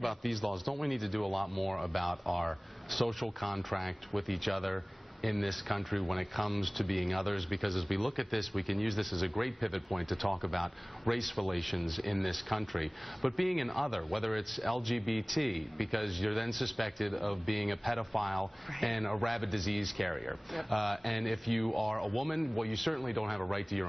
about these laws, don't we need to do a lot more about our social contract with each other in this country when it comes to being others? Because as we look at this, we can use this as a great pivot point to talk about race relations in this country. But being an other, whether it's LGBT, because you're then suspected of being a pedophile right. and a rabid disease carrier. Yep. Uh, and if you are a woman, well, you certainly don't have a right to your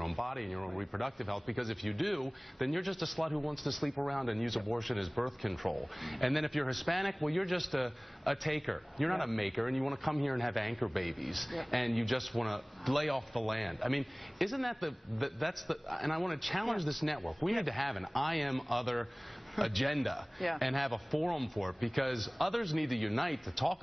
own body and your own right. reproductive health, because if you do, then you're just a slut who wants to sleep around and use yep. abortion as birth control. And then if you're Hispanic, well, you're just a, a taker. You're yep. not a maker, and you want to come here and have anchor babies and you just want to lay off the land. I mean, isn't that the, the that's the, and I want to challenge yeah. this network. We yeah. need to have an I am other agenda yeah. and have a forum for it because others need to unite to talk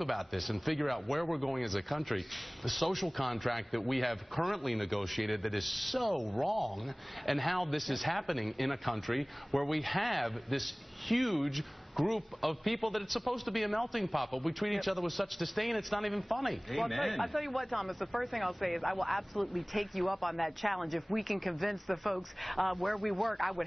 about this and figure out where we're going as a country. The social contract that we have currently negotiated that is so wrong and how this is happening in a country where we have this huge group of people that it's supposed to be a melting pot, but we treat yep. each other with such disdain, it's not even funny. Amen. Well, I'll, tell you, I'll tell you what, Thomas, the first thing I'll say is I will absolutely take you up on that challenge. If we can convince the folks uh, where we work, I would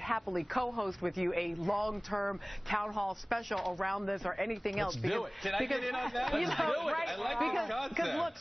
happily co-host with you a long-term town hall special around this or anything Let's else. Let's do it. Can I get in on that? You know, Let's do right? it. I like because, because look,